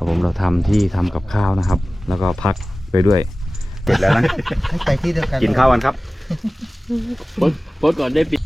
ครับผมเราทำที่ทำกับข้าวนะครับ แล้วก็พักไปด้วยเสร็จแล้วนะให้ไปที่เดียวกันกินข้าวกันครับโพสต์โพสต์ก่อนได้ปิด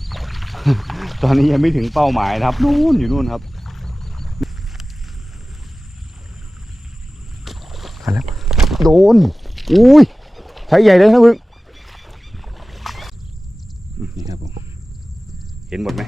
ตอนนี้ยังไม่ถึงเป้าหมายนะครับนู่นอยู่นู่นครับขันแล้วโดนอุ้ยใช้ใหญ่เลยนะพึ่งอืมนี่ครับผมเห็นหมดไหม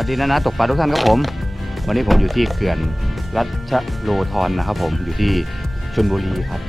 วัสดีนะนะตกปลาทุกท่านครับผม วันนี้ผมอยู่ที่เขื่อนรัชโลธรนะครับ ผมอยู่ที่ชลบุรีครับ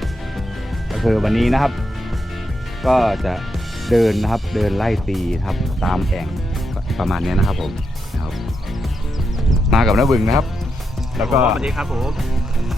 ก็คือวันนี้นะครับ ก็จะเดินนะครับเดินไล่ตีนะครับตามแอ่งประมาณเนี้ยนะครับ ผมนะครับมากับน้าบึงนะครับ แล้วก็สวัสดีครับผม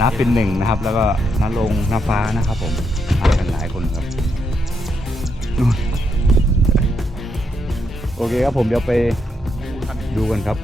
น้าเป็นหนึ่งนะครับ แล้วก็น้าลงน้าฟ้านะครับ ผมมากันหลายคนครับนู่นโอเคครับผมเดี๋ยวไป ดูกันครับ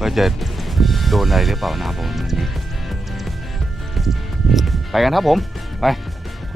ว่าจะโดนอะไรหรือเปล่านะผมวันนี้ ไปกันครับผม ไป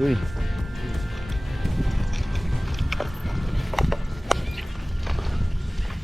ลุย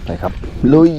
ไปครับ ลุย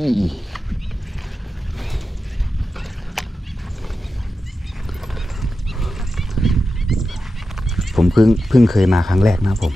ผมเพิ่งเพิ่งเคยมาครั้งแรกนะผม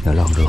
เดี๋ยวลองดู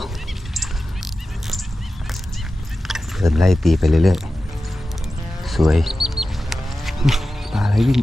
เดินไล่ตีไปเรื่อยๆ สวย ปลาอะไรวิ่ง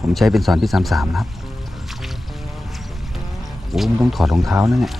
ผมใช้เป็นสอนที่สามสามนะครับ โอ้มต้องถอดรองเท้านะเนี่ย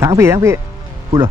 ทั้งพี่ทั้งพี่พูดเหรอ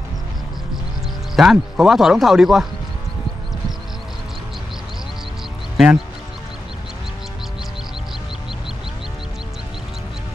จานเพราะว่าถอดรองเท้าดีกว่าแมน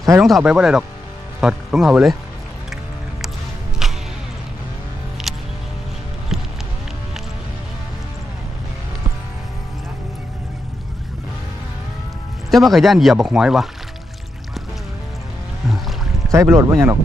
ใส่รองเท้าไปว่าไรดอก ถอดรองเท้าไปเลยจะมาขย่านเหยียบบักหอยวะใส่ไปโหลดว่าอย่างดอก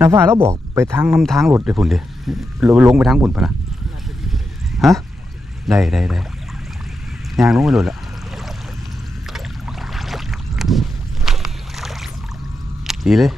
น้าฟ้าเราบอกไปทางน้ำทางรถเลยพุ่นดิลงไปทางพุ่นปะนะฮะได้ได้ได้ยางลงไปรถละดีเลย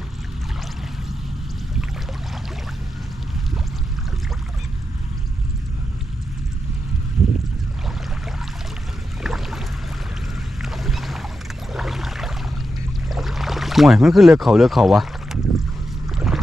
ห่วยมันคือเรือเขาเรือเขาวะ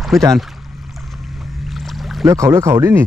พื่อจันเลือกเขาเลือกเขาดินี่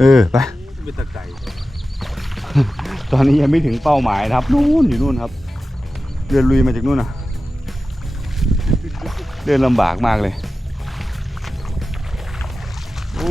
เออไปตตอนนี้ยังไม่ถึงเป้าหมายนะครับนู่นอยู่นู่นครับเดินลุยมาจากนู่นนะเดินลำบากมากเลยโอ้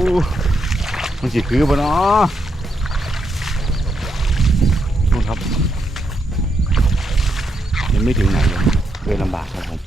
มันสิคือปะเนาะนู่นครับ ยังไม่ถึงไหนเลยเดินลำบากครับผม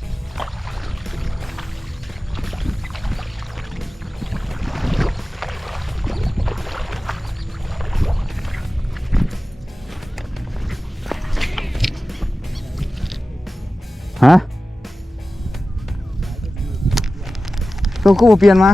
ฮะตัวกูเปลี่ยนมา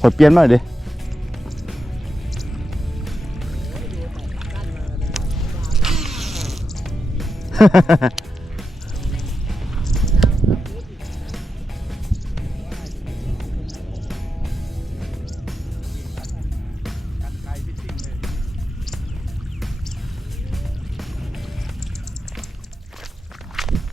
ขอเปลี่ยนมาหน่อยดิกัด 哈哈哈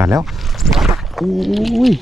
กัดแล้วอุ้ย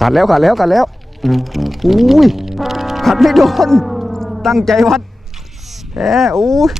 กัดแล้วกัดแล้วกัดแล้วอุ้ยกัดไม่โดน ตั้งใจวัดแหมอุ้ย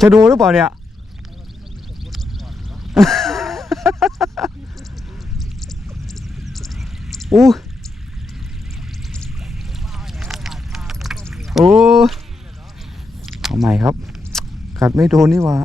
จะดูหรือเปล่าเนี่ยอู้โอ้เอาใหม่ครับ กัดไม่โดนนี่ว่า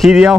ทีเดียว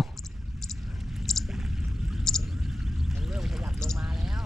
มันเริ่มขยับลงมาแล้ว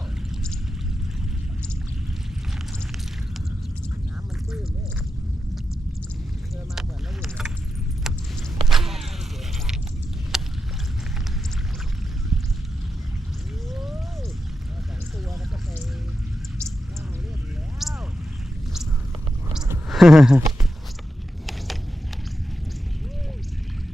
น้ำมันตื้นเนี่ยเดินมาเหมือนแล้วอยู่เนี่ยโอ้ยแล้วสองตัวก็จะไปนั่งเล่นแล้ว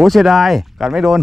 อ้เสียดาย กัดไม่โดน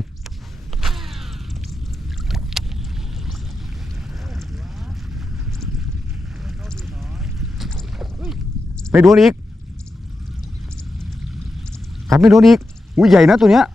ไม่โดนอีก กัดไม่โดนอีก อุ้ยใหญ่นะตัวเนี้ย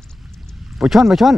ไปช่อนไปช่อน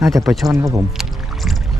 น่าจะไปช่อนครับผม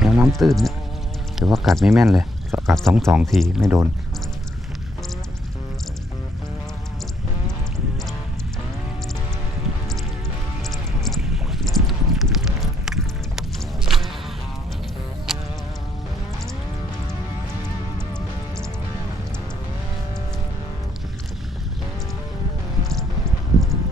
แนวน้ำตื้นเนี่ยแต่ว่ากัดไม่แม่นเลย กัดสองสองทีไม่โดน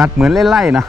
กัดเหมือนไล่ๆนะ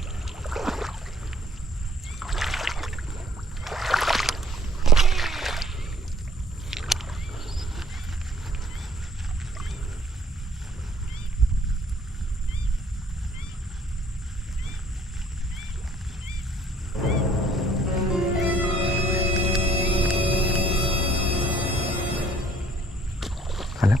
กัดแล้ว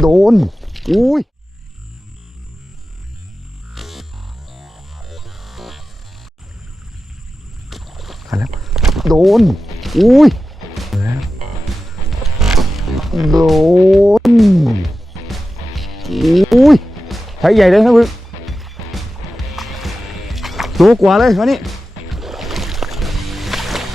โดน อุ้ยกัดแล้ว โดน อุ้ยแล้วโดน อุ้ยใช้ใหญ่เลยนะมึงตัวกว่าเลยวันนี้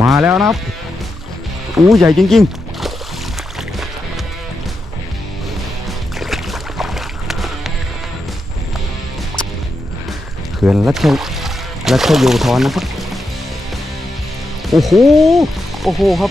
มาแล้วนะครับอู้ใหญ่จริง ๆ ขื่อนรัชรัชโยธรนะครับ โอ้โห โอ้โหครับ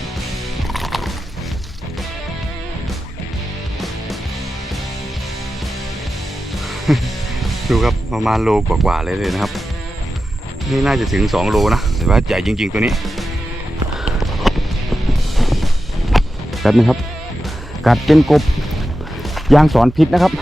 ดูครับประมาณโลกว่าๆเลยเลยนะครับ นี่น่าจะถึง 2 โลนะแต่ว่าใหญ่จริง ๆ ตัวนี้แป๊บนึงครับ กัดเป็นกบยางสอนพิษนะครับ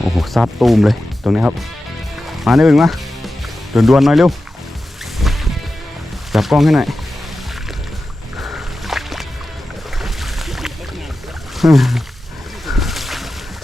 โอ้โหซัดตูมเลยตรงนี้ครับ มาหนึ่งมาด่วนๆหน่อยเร็ว จับกล้องให้หน่อย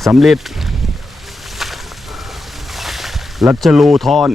สำเร็จ รัชโลทอน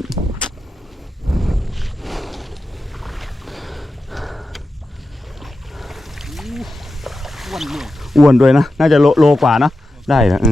อ้วนเนี่ยนด้วยนะ น่าจะโลโลกว่านะ ได้นะอ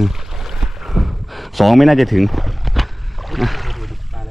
สองไม่น่าจะถึง ตาอะไร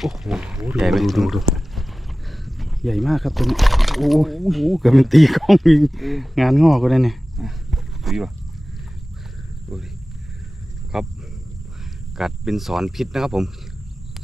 โอ้โหใหญ่ไหม ดูดูดูใหญ่มากครับตัวนี้โอ้โหเกือบเป็นตีกล้องอีกงานงอกก็ได้เนี่ยดูดิวะดูดิครับ กัดเป็นสอนพิษนะครับ ผม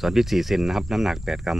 สอนพิษสี่เซนนะครับ น้ำหนักแปดกรัม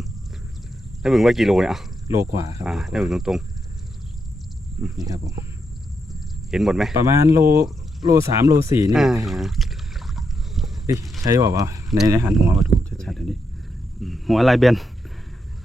ได้บึงว่ากิโลเนี่ยอะโลกว่าครับอ่าได้บึงตรงนี่ครับผมๆ เห็นหมดไหมประมาณโลโลสามโลสี่นี่อ่าเอ้ยใช่บอกว่าในในหันหัวมาดูชัดๆอันนี้อืม หัวลายเบน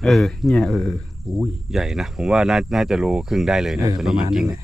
เออ เนี่ยเออเอออุ้ยใหญ่นะ ผมว่าน่าน่าจะโลครึ่งได้เลยนะเออตัวประนี้มาณจรินั้งนๆแหนะละ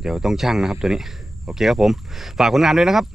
เดี๋ยวต้องชั่งนะครับตัวนี้ โอเคครับผม ฝากผลงานด้วยนะครับ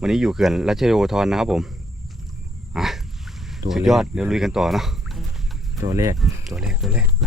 วันนี้อยู่เขื่อนรัชโยธรนะครับผมตัวสุดแรกยอดเดี๋ยวลุยกันต่อเนาะตัวแรกตัวแรกตัวแรกไป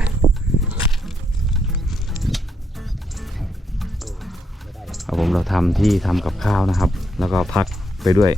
ครับผมเราทำที่ทำกับข้าวนะครับ แล้วก็พักไปด้วย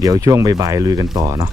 เดี๋ยวช่วงบ่ายๆลุยกันต่อเนาะ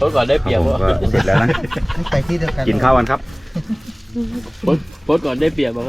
ก่อนโพสก่อนได้คเปรียรับบผมก็เสร็จแล้วนะ ไปที่เดียวกันกินข้าวกันครับโพสก่อนได้เปรียบบ้าง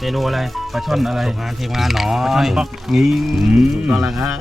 เมนูอะไรปลาช่อนอะไรงานทีมงานหนอปลาช่อนยป๊อกงี้ถูกต้องแล้วครับ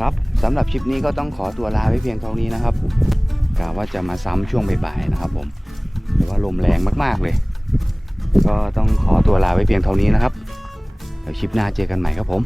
ครับสำหรับคลิปนี้ก็ต้องขอตัวลาไว้เพียงเท่านี้นะครับกะว่าจะมาซ้ำช่วงบ่ายๆนะครับผมแต่ว่าลมแรงมากๆเลย ก็ต้องขอตัวลาไว้เพียงเท่านี้นะครับเดี๋ยวคลิปหน้าเจอกันใหม่ครับผม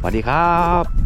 สวัสดีครับ